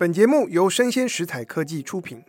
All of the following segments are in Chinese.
本节目由生鲜食材科技出品。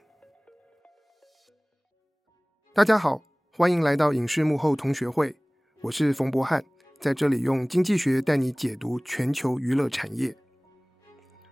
大家好，欢迎来到影视幕后同学会，我是冯博翰，在这里用经济学带你解读全球娱乐产业。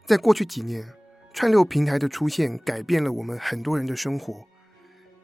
在过去几年，串流平台的出现改变了我们很多人的生活。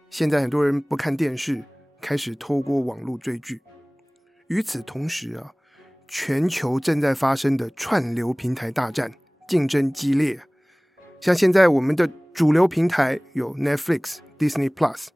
现在很多人不看电视，开始透过网络追剧。与此同时啊，全球正在发生的串流平台大战，竞争激烈。像现在我们的主流平台有 Netflix、Disney Plus，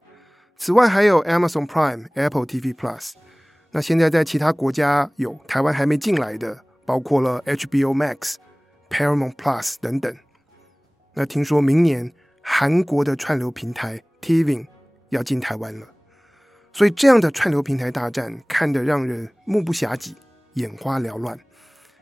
此外还有 Amazon Prime、Apple TV Plus。那现在在其他国家有台湾还没进来的，包括了 HBO Max、Paramount Plus 等等。那听说明年韩国的串流平台 TVING 要进台湾了，所以这样的串流平台大战看得让人目不暇给、眼花缭乱。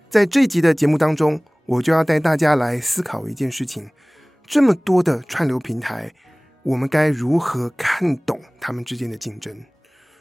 在这集的节目当中，我就要带大家来思考一件事情：这么多的串流平台，我们该如何看懂他们之间的竞争？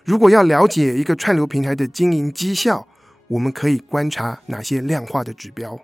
如果要了解一个串流平台的经营绩效，我们可以观察哪些量化的指标？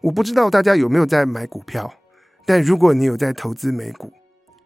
我不知道大家有没有在买股票，但如果你有在投资美股，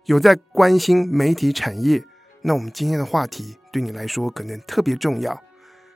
有在关心媒体产业，那我们今天的话题对你来说可能特别重要。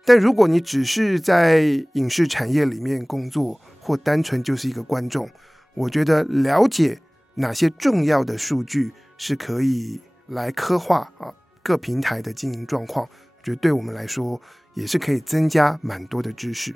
但如果你只是在影视产业里面工作，或单纯就是一个观众，我觉得了解哪些重要的数据是可以来刻画啊各平台的经营状况，我觉得对我们来说也是可以增加蛮多的知识。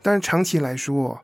但是长期来说，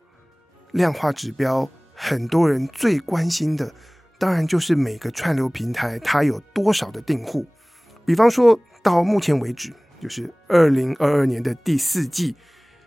量化指标很多人最关心的，当然就是每个串流平台它有多少的订户。比方说到目前为止，就是二零二二年的第四季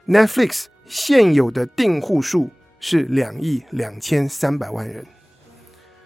，Netflix。现有的订户数是两亿两千三百万人。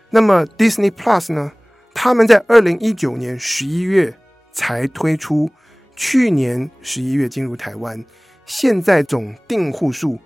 那么 Disney Plus 呢？他们在二零一九年十一月才推出，去年十一月进入台湾，现在总订户数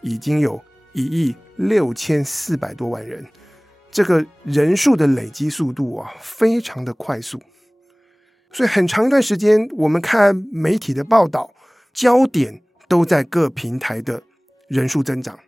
已经有一亿六千四百多万人。这个人数的累积速度啊，非常的快速。所以很长一段时间，我们看媒体的报道，焦点。都在各平台的人数增长，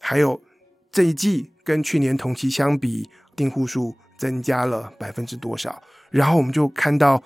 还有这一季跟去年同期相比，订户数增加了百分之多少？然后我们就看到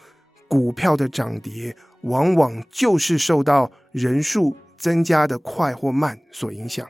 股票的涨跌，往往就是受到人数增加的快或慢所影响。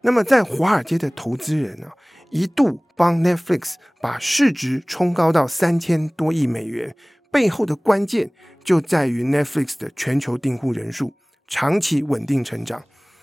那么在华尔街的投资人啊，一度帮 Netflix 把市值冲高到三千多亿美元，背后的关键就在于 Netflix 的全球订户人数。长期稳定成长，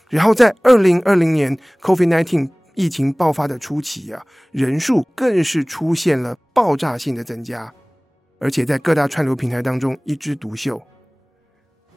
然后在二零二零年 COVID-19 疫情爆发的初期啊，人数更是出现了爆炸性的增加，而且在各大串流平台当中一枝独秀。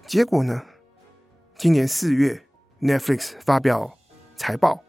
结果呢，今年四月 Netflix 发表财报，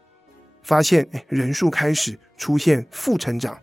发现人数开始出现负成长，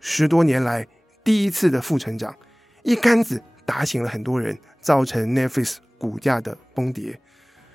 十多年来第一次的负成长，一竿子打醒了很多人，造成 Netflix。股价的崩跌，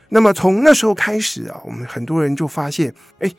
那么从那时候开始啊，我们很多人就发现，哎，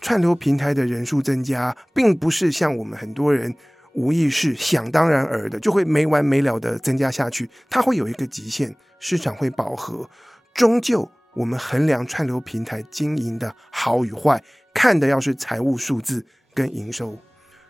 串流平台的人数增加，并不是像我们很多人无意识想当然耳的，就会没完没了的增加下去。它会有一个极限，市场会饱和。终究，我们衡量串流平台经营的好与坏，看的要是财务数字跟营收。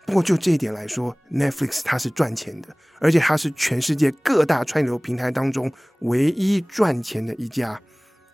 不过就这一点来说，Netflix 它是赚钱的，而且它是全世界各大串流平台当中唯一赚钱的一家。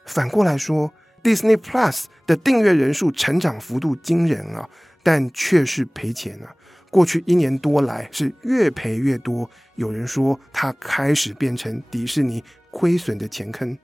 反过来说，Disney Plus 的订阅人数成长幅度惊人啊，但却是赔钱啊。过去一年多来是越赔越多，有人说它开始变成迪士尼亏损的钱坑。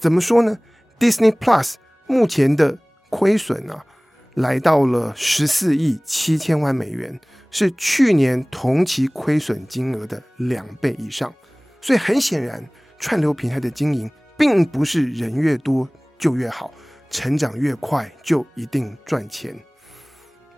怎么说呢？Disney Plus 目前的亏损啊。来到了十四亿七千万美元，是去年同期亏损金额的两倍以上。所以很显然，串流平台的经营并不是人越多就越好，成长越快就一定赚钱。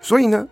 所以呢，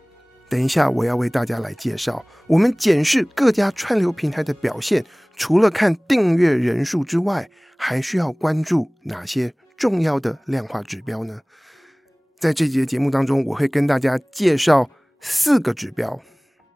等一下我要为大家来介绍，我们检视各家串流平台的表现，除了看订阅人数之外，还需要关注哪些重要的量化指标呢？在这节节目当中，我会跟大家介绍四个指标，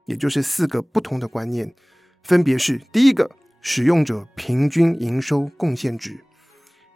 也就是四个不同的观念，分别是：第一个，使用者平均营收贡献值；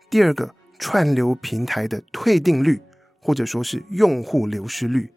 第二个，串流平台的退订率或者说是用户流失率。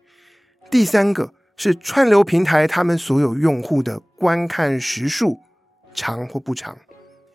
第三个是串流平台他们所有用户的观看时数长或不长，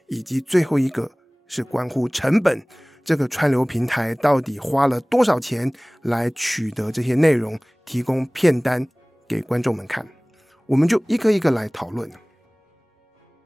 以及最后一个是关乎成本，这个串流平台到底花了多少钱来取得这些内容，提供片单给观众们看。我们就一个一个来讨论。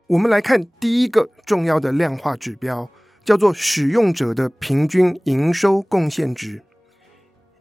我们来看第一个重要的量化指标，叫做使用者的平均营收贡献值，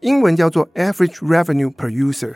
英文叫做 Average Revenue per User，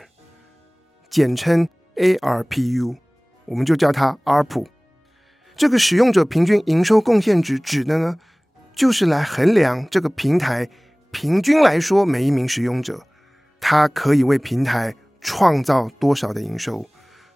简称 ARPU，我们就叫它 ARPU。这个使用者平均营收贡献值指的呢，就是来衡量这个平台平均来说，每一名使用者他可以为平台创造多少的营收。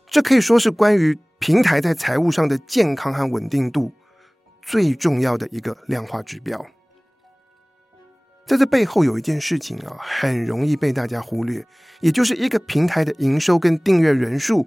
这可以说是关于平台在财务上的健康和稳定度最重要的一个量化指标。在这背后有一件事情啊，很容易被大家忽略，也就是一个平台的营收跟订阅人数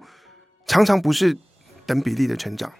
常常不是等比例的成长。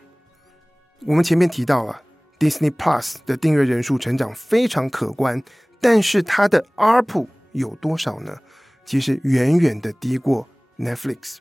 我们前面提到了 Disney Plus 的订阅人数成长非常可观，但是它的 ARPU 有多少呢？其实远远的低过 Netflix。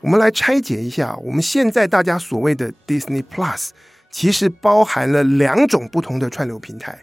我们来拆解一下，我们现在大家所谓的 Disney Plus，其实包含了两种不同的串流平台，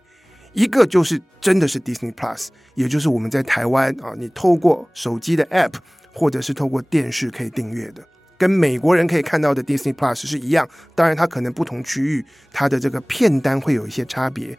一个就是真的是 Disney Plus，也就是我们在台湾啊，你透过手机的 App 或者是透过电视可以订阅的，跟美国人可以看到的 Disney Plus 是一样。当然，它可能不同区域它的这个片单会有一些差别，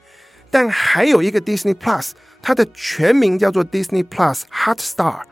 但还有一个 Disney Plus，它的全名叫做 Disney Plus Hotstar。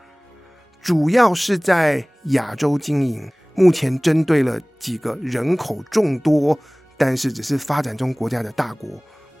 主要是在亚洲经营，目前针对了几个人口众多，但是只是发展中国家的大国，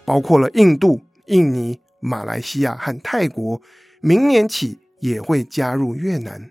包括了印度、印尼、马来西亚和泰国，明年起也会加入越南。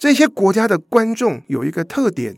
这些国家的观众有一个特点，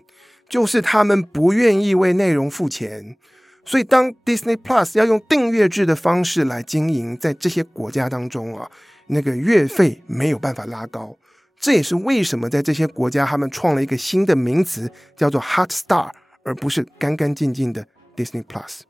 就是他们不愿意为内容付钱，所以当 Disney Plus 要用订阅制的方式来经营，在这些国家当中啊，那个月费没有办法拉高。这也是为什么在这些国家，他们创了一个新的名词，叫做 Hotstar，而不是干干净净的 Disney Plus。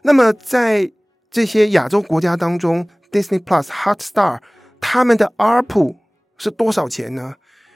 那么，在这些亚洲国家当中，Disney Plus Hotstar 他们的 ARPU 是多少钱呢？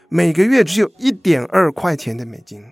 每个月只有一点二块钱的美金，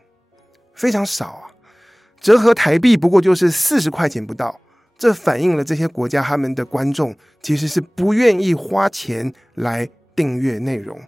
非常少啊，折合台币不过就是四十块钱不到。这反映了这些国家他们的观众其实是不愿意花钱来订阅内容。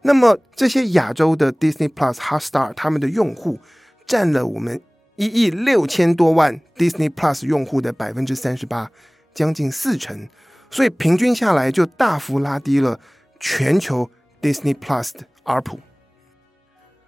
那么这些亚洲的 Disney Plus Hotstar，他们的用户占了我们一亿六千多万 Disney Plus 用户的百分之三十八，将近四成，所以平均下来就大幅拉低了全球 Disney Plus 的 Arp，。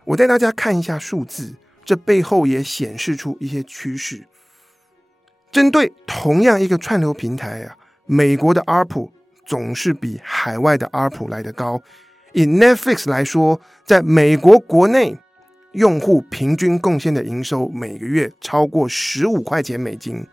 我带大家看一下数字，这背后也显示出一些趋势。针对同样一个串流平台啊，美国的 ARPU 总是比海外的 ARPU 来得高。以 Netflix 来说，在美国国内，用户平均贡献的营收每个月超过十五块钱美金；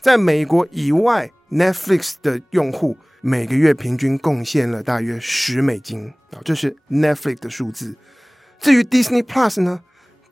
在美国以外，Netflix 的用户每个月平均贡献了大约十美金啊，这是 Netflix 的数字。至于 Disney Plus 呢，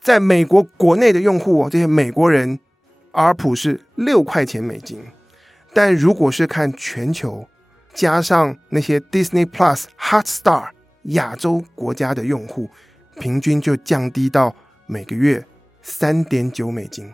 在美国国内的用户哦，这些美国人 ARPU 是六块钱美金，但如果是看全球，加上那些 Disney Plus Hotstar。亚洲国家的用户平均就降低到每个月三点九美金，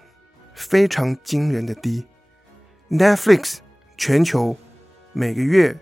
非常惊人的低。Netflix 全球每个月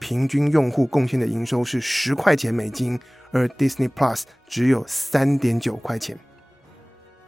平均用户贡献的营收是十块钱美金，而 Disney Plus 只有三点九块钱。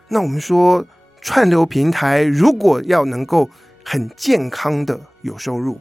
那我们说，串流平台如果要能够很健康的有收入，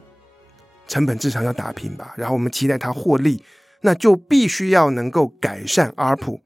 成本至少要打平吧，然后我们期待它获利。那就必须要能够改善 ARPU，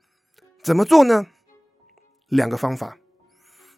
怎么做呢？两个方法。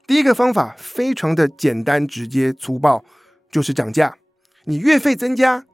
第一个方法非常的简单、直接、粗暴，就是涨价。你月费增加，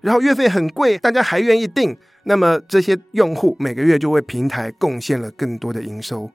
然后月费很贵，大家还愿意订，那么这些用户每个月就为平台贡献了更多的营收。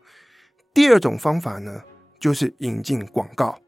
第二种方法呢，就是引进广告。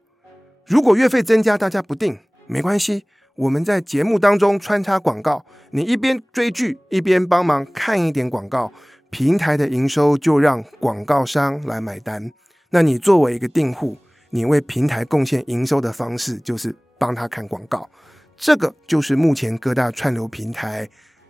如果月费增加，大家不订，没关系。我们在节目当中穿插广告，你一边追剧一边帮忙看一点广告，平台的营收就让广告商来买单。那你作为一个订户，你为平台贡献营收的方式就是帮他看广告，这个就是目前各大串流平台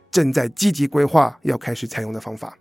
正在积极规划要开始采用的方法。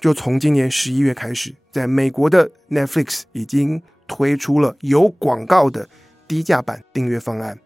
就从今年十一月开始，在美国的 Netflix 已经推出了有广告的低价版订阅方案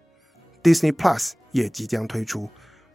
，Disney Plus 也即将推出。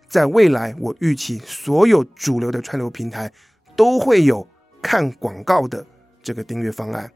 在未来，我预期所有主流的串流平台都会有看广告的这个订阅方案，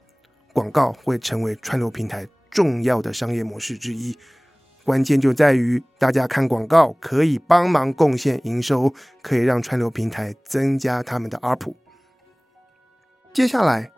广告会成为串流平台重要的商业模式之一。关键就在于大家看广告可以帮忙贡献营收，可以让串流平台增加他们的 UP。接下来，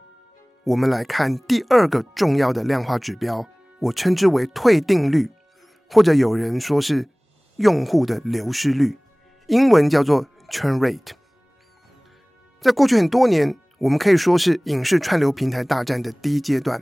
我们来看第二个重要的量化指标，我称之为退订率，或者有人说是。用户的流失率，英文叫做 churn rate。在过去很多年，我们可以说是影视串流平台大战的第一阶段。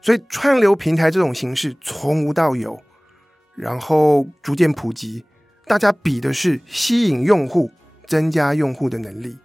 所以，串流平台这种形式从无到有，然后逐渐普及，大家比的是吸引用户、增加用户的能力。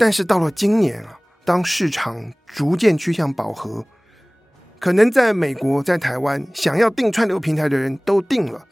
但是到了今年啊，当市场逐渐趋向饱和，可能在美国、在台湾，想要订串流平台的人都订了。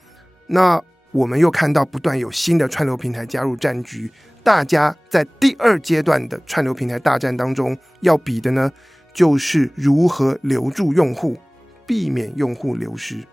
那我们又看到不断有新的串流平台加入战局，大家在第二阶段的串流平台大战当中要比的呢，就是如何留住用户，避免用户流失。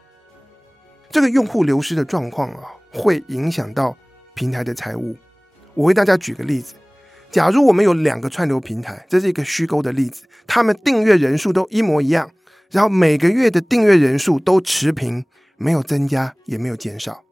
这个用户流失的状况啊，会影响到平台的财务。我为大家举个例子，假如我们有两个串流平台，这是一个虚构的例子，他们订阅人数都一模一样，然后每个月的订阅人数都持平。没有增加，也没有减少，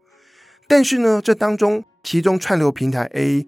但是呢，这当中其中串流平台 A，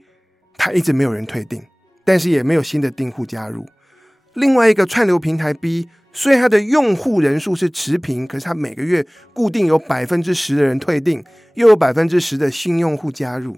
它一直没有人退订，但是也没有新的订户加入。另外一个串流平台 B，虽然它的用户人数是持平，可是它每个月固定有百分之十的人退订，又有百分之十的新用户加入。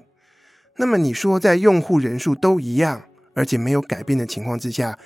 那么你说，在用户人数都一样，而且没有改变的情况之下，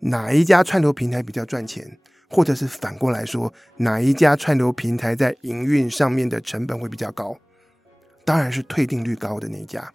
哪一家串流平台比较赚钱？或者是反过来说，哪一家串流平台在营运上面的成本会比较高？当然是退订率高的那一家，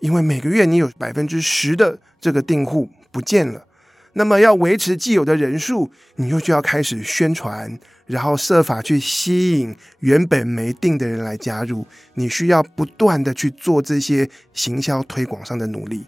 因为每个月你有百分之十的这个订户不见了，那么要维持既有的人数，你又就要开始宣传，然后设法去吸引原本没订的人来加入，你需要不断的去做这些行销推广上的努力。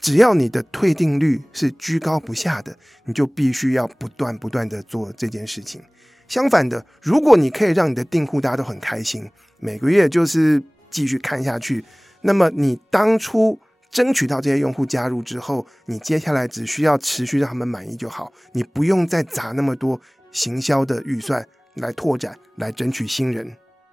只要你的退订率是居高不下的，你就必须要不断不断的做这件事情。相反的，如果你可以让你的订户大家都很开心，每个月就是继续看下去，那么你当初争取到这些用户加入之后，你接下来只需要持续让他们满意就好，你不用再砸那么多行销的预算来拓展、来争取新人。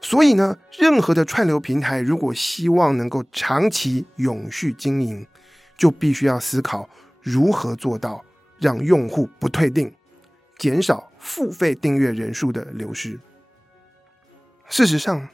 所以呢，任何的串流平台如果希望能够长期永续经营，就必须要思考如何做到让用户不退订，减少付费订阅人数的流失。事实上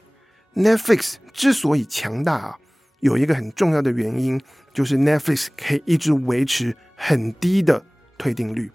，Netflix 之所以强大啊，有一个很重要的原因，就是 Netflix 可以一直维持很低的退订率。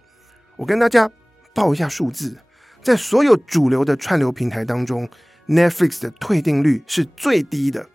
我跟大家报一下数字，在所有主流的串流平台当中。Netflix 的退订率是最低的，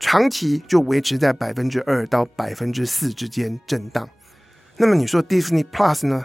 长期就维持在百分之二到百分之四之间震荡。那么你说 Disney Plus 呢？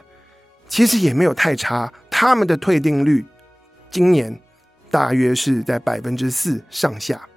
其实也没有太差，他们的退订率今年大约是在百分之四上下。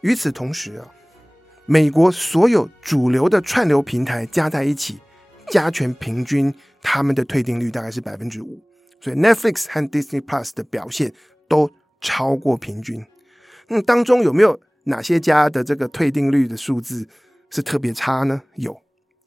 与此同时啊，美国所有主流的串流平台加在一起，加权平均他们的退订率大概是百分之五，所以 Netflix 和 Disney Plus 的表现。都超过平均，那当中有没有哪些家的这个退订率的数字是特别差呢？有，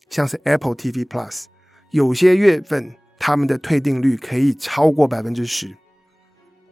像是 Apple TV Plus，有些月份他们的退订率可以超过百分之十。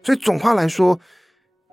所以总话来说，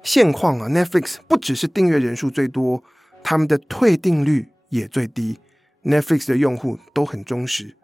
现况啊，Netflix 不只是订阅人数最多，他们的退订率也最低。Netflix 的用户都很忠实，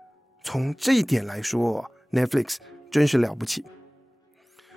从这一点来说，Netflix 真是了不起。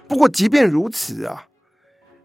不过，即便如此啊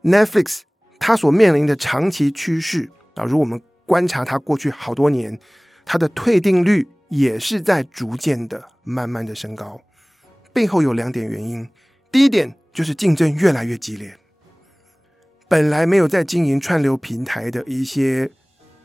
，Netflix 它所面临的长期趋势啊，如我们观察它过去好多年，它的退订率也是在逐渐的、慢慢的升高。背后有两点原因，第一点就是竞争越来越激烈。本来没有在经营串流平台的一些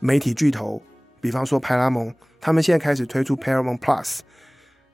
媒体巨头，比方说派拉蒙，他们现在开始推出 Paramount Plus，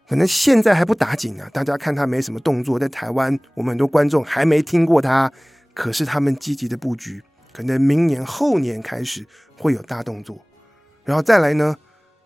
可能现在还不打紧啊，大家看他没什么动作。在台湾，我们很多观众还没听过他，可是他们积极的布局，可能明年后年开始会有大动作。然后再来呢，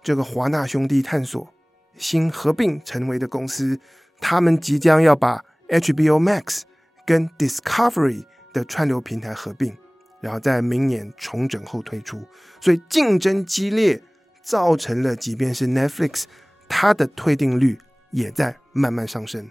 这个华纳兄弟探索新合并成为的公司，他们即将要把 HBO Max 跟 Discovery 的串流平台合并，然后在明年重整后推出，所以竞争激烈，造成了即便是 Netflix。它的退订率也在慢慢上升。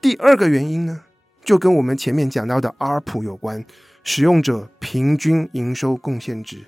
第二个原因呢，就跟我们前面讲到的 ARPU 有关，使用者平均营收贡献值。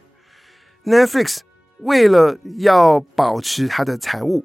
Netflix 为了要保持它的财务，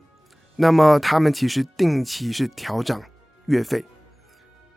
那么他们其实定期是调涨月费。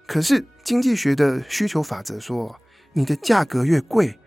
可是经济学的需求法则说，你的价格越贵，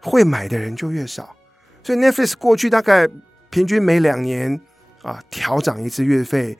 会买的人就越少。所以 Netflix 过去大概平均每两年。啊，调涨一次月费，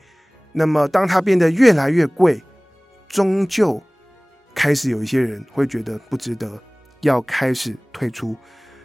那么当它变得越来越贵，终究开始有一些人会觉得不值得，要开始退出。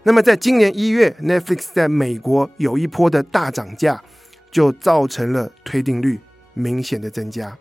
那么在今年一月，Netflix 在美国有一波的大涨价，就造成了退订率明显的增加。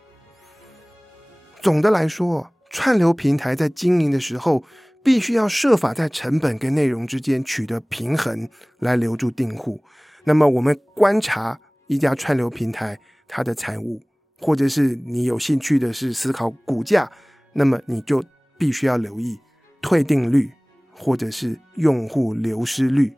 总的来说，串流平台在经营的时候，必须要设法在成本跟内容之间取得平衡，来留住订户。那么我们观察。一家串流平台，它的财务，或者是你有兴趣的是思考股价，那么你就必须要留意退订率，或者是用户流失率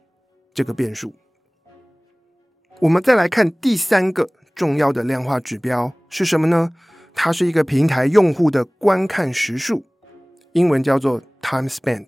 这个变数。我们再来看第三个重要的量化指标是什么呢？它是一个平台用户的观看时数，英文叫做 time spent。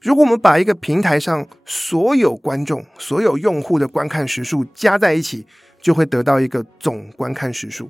如果我们把一个平台上所有观众、所有用户的观看时数加在一起，就会得到一个总观看时数。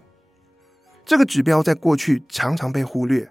这个指标在过去常常被忽略，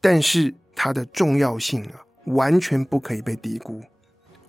但是它的重要性啊，完全不可以被低估。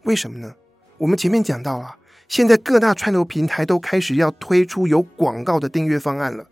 为什么呢？我们前面讲到了，现在各大串流平台都开始要推出有广告的订阅方案了。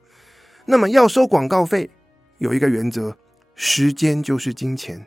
那么要收广告费，有一个原则：时间就是金钱。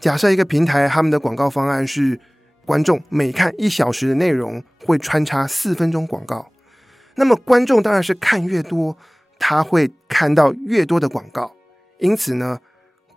假设一个平台他们的广告方案是，观众每看一小时的内容会穿插四分钟广告。那么观众当然是看越多，他会看到越多的广告，因此呢，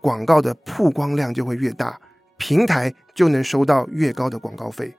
广告的曝光量就会越大，平台就能收到越高的广告费。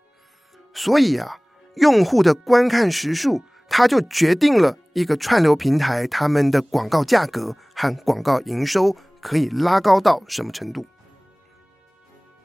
所以啊，用户的观看时数，它就决定了一个串流平台他们的广告价格和广告营收可以拉高到什么程度。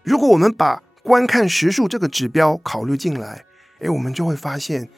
如果我们把观看时数这个指标考虑进来，诶，我们就会发现。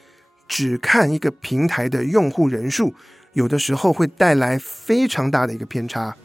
只看一个平台的用户人数，有的时候会带来非常大的一个偏差。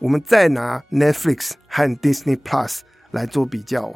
我们再拿 Netflix 和 Disney Plus 来做比较，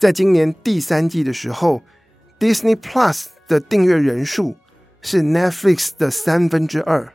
在今年第三季的时候，Disney Plus 的订阅人数是 Netflix 的三分之二，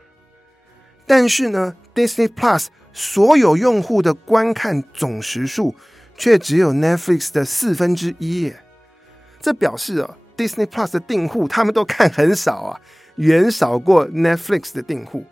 但是呢，Disney Plus 所有用户的观看总时数却只有 Netflix 的四分之一。这表示啊。Disney Plus 的订户，他们都看很少啊，远少过 Netflix 的订户。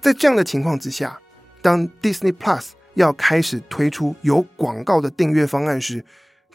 在这样的情况之下，当 Disney Plus 要开始推出有广告的订阅方案时，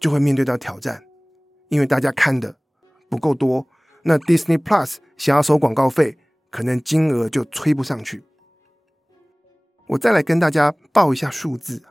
就会面对到挑战，因为大家看的不够多。那 Disney Plus 想要收广告费，可能金额就催不上去。我再来跟大家报一下数字，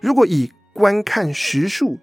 如果以观看时数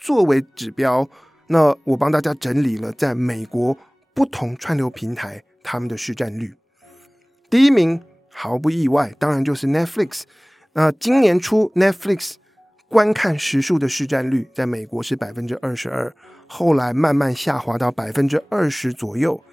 作为指标。那我帮大家整理了在美国不同串流平台他们的市占率。第一名毫不意外，当然就是 Netflix。那今年初 Netflix 观看时数的市占率在美国是百分之二十二，后来慢慢下滑到百分之二十左右。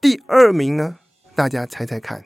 第二名呢，大家猜猜看，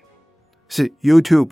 是 YouTube。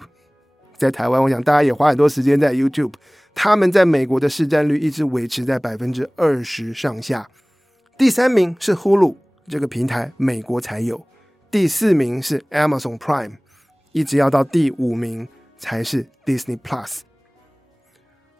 在台湾，我想大家也花很多时间在 YouTube。他们在美国的市占率一直维持在百分之二十上下。第三名是 Hulu 这个平台，美国才有。第四名是 Amazon Prime，一直要到第五名才是 Disney Plus。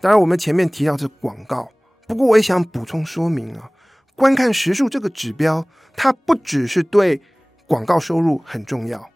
当然，我们前面提到是广告，不过我也想补充说明啊，观看时数这个指标，它不只是对广告收入很重要。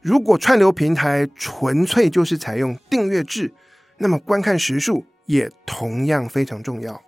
如果串流平台纯粹就是采用订阅制，那么观看时数。也同样非常重要。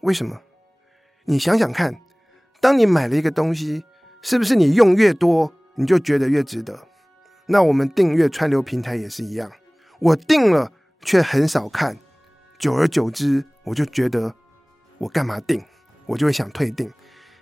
为什么？你想想看，当你买了一个东西，是不是你用越多，你就觉得越值得。那我们订阅串流平台也是一样，我订了却很少看，久而久之，我就觉得我干嘛订，我就会想退订。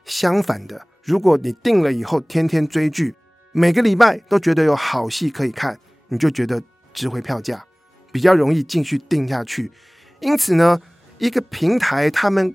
相反的，如果你订了以后天天追剧，每个礼拜都觉得有好戏可以看，你就觉得值回票价，比较容易继续订下去。因此呢，一个平台他们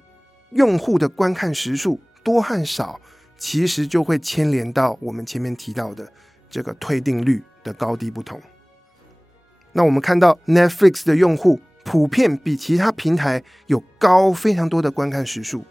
用户的观看时数多和少，其实就会牵连到我们前面提到的这个退订率的高低不同。那我们看到 Netflix 的用户普遍比其他平台有高非常多的观看时数，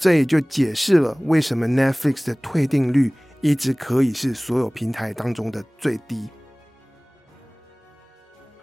这也就解释了为什么 Netflix 的退订率一直可以是所有平台当中的最低。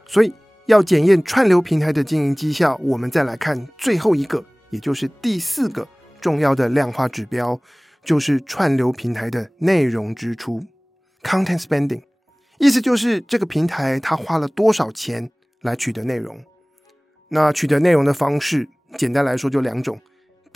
所以。要检验串流平台的经营绩效，我们再来看最后一个，也就是第四个重要的量化指标，就是串流平台的内容支出 （content spending）。意思就是这个平台它花了多少钱来取得内容。那取得内容的方式，简单来说就两种：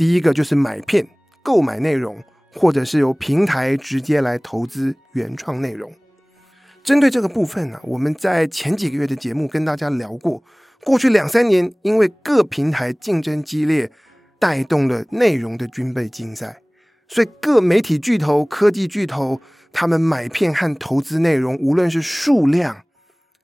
第一个就是买片购买内容，或者是由平台直接来投资原创内容。针对这个部分呢、啊，我们在前几个月的节目跟大家聊过。过去两三年，因为各平台竞争激烈，带动了内容的军备竞赛，所以各媒体巨头、科技巨头，他们买片和投资内容，无论是数量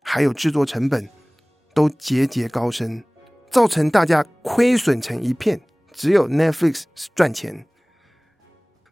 还有制作成本，都节节高升，造成大家亏损成一片，只有 Netflix 赚钱。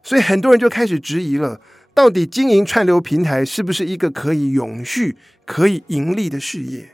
所以很多人就开始质疑了。到底经营串流平台是不是一个可以永续、可以盈利的事业？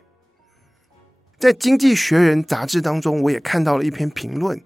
在《经济学人》杂志当中，我也看到了一篇评论。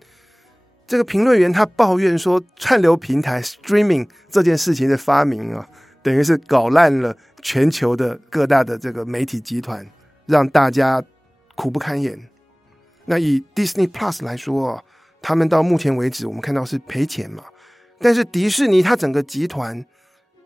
这个评论员他抱怨说，串流平台 （streaming） 这件事情的发明啊，等于是搞烂了全球的各大的这个媒体集团，让大家苦不堪言。那以 Disney Plus 来说啊，他们到目前为止，我们看到是赔钱嘛。但是迪士尼它整个集团。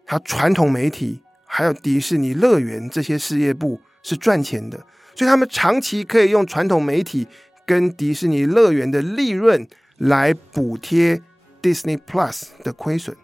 它传统媒体还有迪士尼乐园这些事业部是赚钱的，所以他们长期可以用传统媒体跟迪士尼乐园的利润来补贴 Disney Plus 的亏损。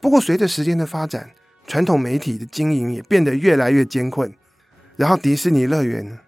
不过随着时间的发展，传统媒体的经营也变得越来越艰困。然后迪士尼乐园、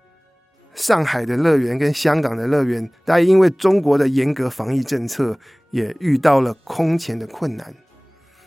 上海的乐园跟香港的乐园，大家因为中国的严格防疫政策，也遇到了空前的困难。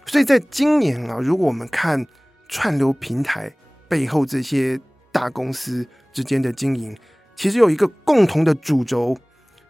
所以在今年啊，如果我们看串流平台背后这些大公司之间的经营，其实有一个共同的主轴，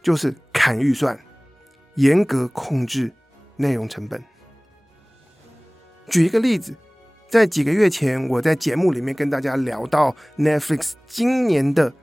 就是砍预算，严格控制内容成本。举一个例子，在几个月前，我在节目里面跟大家聊到 Netflix 今年的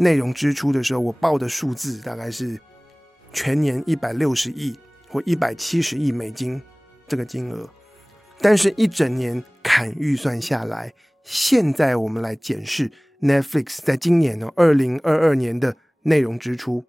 内容支出的时候，我报的数字大概是全年一百六十亿或一百七十亿美金。这个金额，但是一整年砍预算下来，现在我们来检视 Netflix 在今年呢，二零二二年的内容支出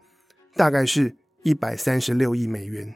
大概是一百三十六亿美元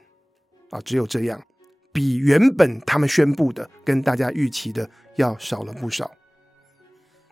啊，只有这样，比原本他们宣布的跟大家预期的要少了不少。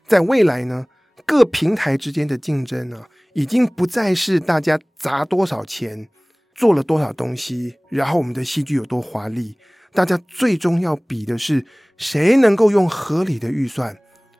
在未来呢，各平台之间的竞争呢，已经不再是大家砸多少钱，做了多少东西，然后我们的戏剧有多华丽。大家最终要比的是谁能够用合理的预算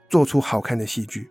做出好看的戏剧，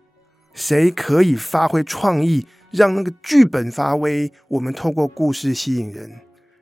谁可以发挥创意，让那个剧本发威。我们透过故事吸引人，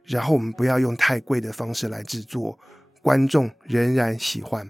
然后我们不要用太贵的方式来制作，观众仍然喜欢。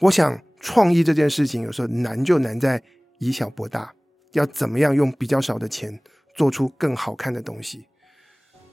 我想创意这件事情有时候难就难在以小博大，要怎么样用比较少的钱做出更好看的东西。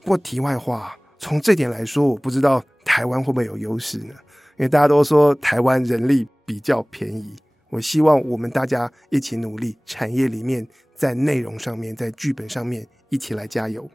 不过题外话。从这点来说，我不知道台湾会不会有优势呢？因为大家都说台湾人力比较便宜。我希望我们大家一起努力，产业里面在内容上面，在剧本上面一起来加油。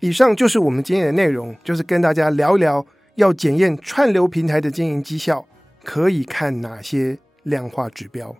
以上就是我们今天的内容，就是跟大家聊一聊，要检验串流平台的经营绩效，可以看哪些量化指标。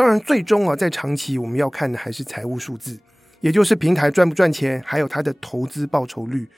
当然，最终啊，在长期我们要看的还是财务数字。也就是平台赚不赚钱，还有它的投资报酬率。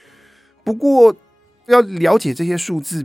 不过，要了解这些数字，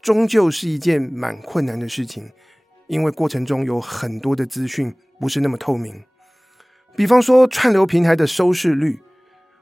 终究是一件蛮困难的事情，因为过程中有很多的资讯不是那么透明。比方说，串流平台的收视率，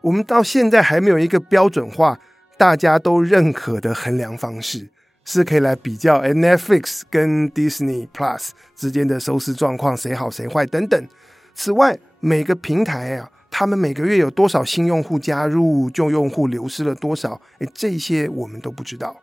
我们到现在还没有一个标准化、大家都认可的衡量方式。是可以来比较，，Netflix 跟 Disney Plus 之间的收视状况谁好谁坏等等。此外，每个平台啊，他们每个月有多少新用户加入，旧用户流失了多少，哎，这些我们都不知道。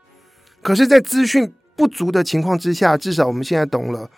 可是，在资讯不足的情况之下，至少我们现在懂了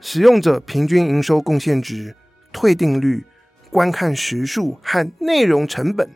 使用者平均营收贡献值、退订率、观看时数和内容成本。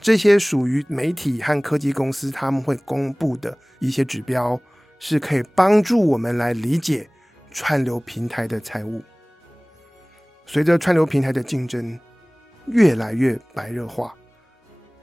这些属于媒体和科技公司他们会公布的一些指标，是可以帮助我们来理解串流平台的财务。随着串流平台的竞争越来越白热化，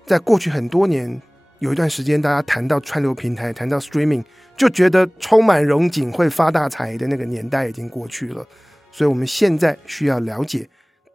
在过去很多年，有一段时间大家谈到串流平台、谈到 streaming，就觉得充满荣景、会发大财的那个年代已经过去了。所以，我们现在需要了解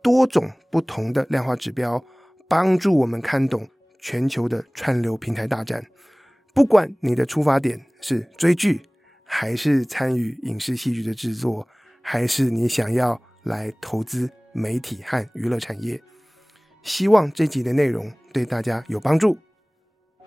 多种不同的量化指标。帮助我们看懂全球的串流平台大战。不管你的出发点是追剧，还是参与影视戏剧的制作，还是你想要来投资媒体和娱乐产业，希望这集的内容对大家有帮助。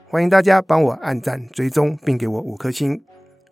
欢迎大家帮我按赞、追踪，并给我五颗星。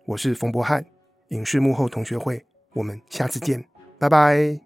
我是冯博翰，影视幕后同学会，我们下次见，拜拜。